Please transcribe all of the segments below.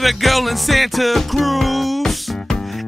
met a girl in Santa Cruz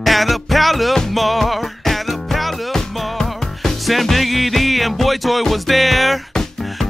at a Palomar. At a Palomar. Sam Diggity and Boy Toy was there,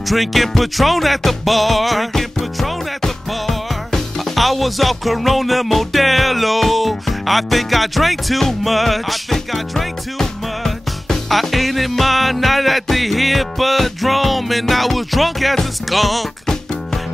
drinking Patron at the bar. Drinking Patron at the bar. I was off Corona Modelo. I think I drank too much. I think I drank too much. I ate in my night at the Hippodrome and I was drunk as a skunk.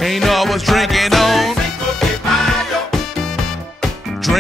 Ain't know I was drinking on,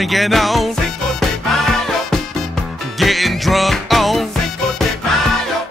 drinking on, Cinco de Mayo. getting drunk on, Cinco de Mayo.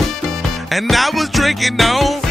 and I was drinking on.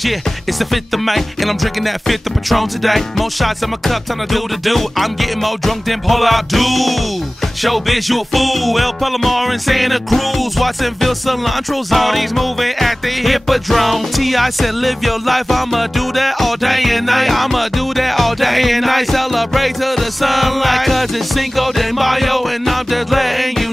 Yeah, yeah, yeah. It's the 5th of May, and I'm drinking that 5th of Patron today. More shots in my cup, time to do the do. I'm getting more drunk than Paul Abdul. Showbiz, you a fool. El Palomar and Santa Cruz. Watsonville, cilantro. All these moving at the Hippodrome. T.I. said, live your life. I'ma do that all day and night. I'ma do that all day and night. Celebrate to the sunlight, cause it's Cinco de Mayo, and I'm just letting you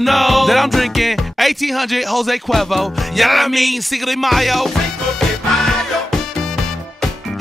know that I'm drinking 1800 Jose Cuervo. What I mean? Cinco de Mayo.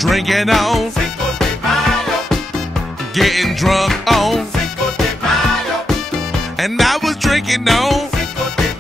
Drinking on, Cinco de Mayo, getting drunk on, Cinco de Mayo, and I was drinking on. Cinco de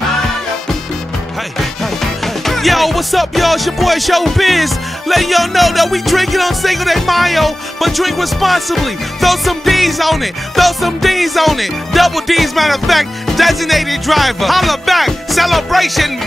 Hey, hey, hey. Yo, what's up, y'all? It's your boy Showbiz. Let y'all know that we drinking on Cinco de Mayo, but drink responsibly. Throw some D's on it. Throw some D's on it. Double D's, matter of fact, designated driver. Holla back, celebration.